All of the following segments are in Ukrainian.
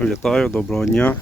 Вітаю, доброго дня.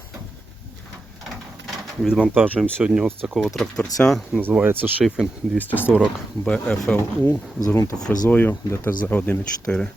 Відвантажуємо сьогодні ось такого тракторця. Називається Шифін 240 BFLU з ґрунтофрезою DTZ 1.4.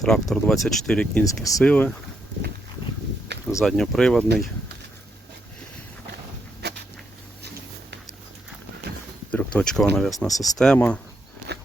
Трактор 24 кінські сили, задньоприводний. Трьохточкова навісна система.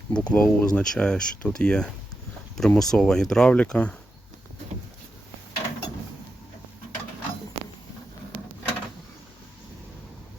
Буква У означає, що тут є примусова гідравліка.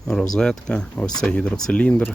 Розетка, ось це гідроциліндр,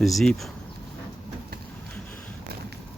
зіп,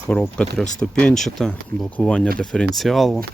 коробка трьохступенчата, блокування диференціалу.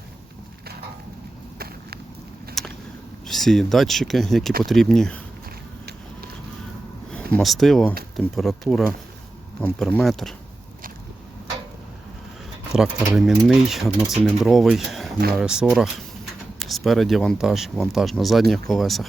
Всі датчики, які потрібні, мастило, температура, амперметр. Трактор ремінний, одноциліндровий на ресорах. Спереді вантаж, вантаж на задніх колесах.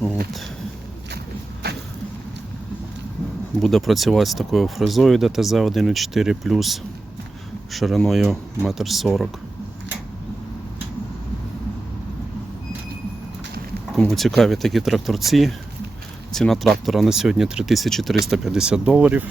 От. Буде працювати з такою фрезою ДТЗ 1.4 шириною 1,40 м. Кому цікаві такі тракторці, ціна трактора на сьогодні 3350 доларів.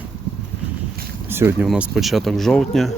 Сьогодні у нас початок жовтня,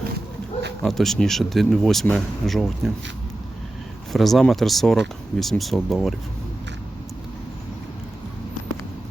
а точніше 8 жовтня. Фреза метр 40 800 доларів.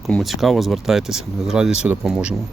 Кому цікаво, звертайтеся, з радістю допоможемо.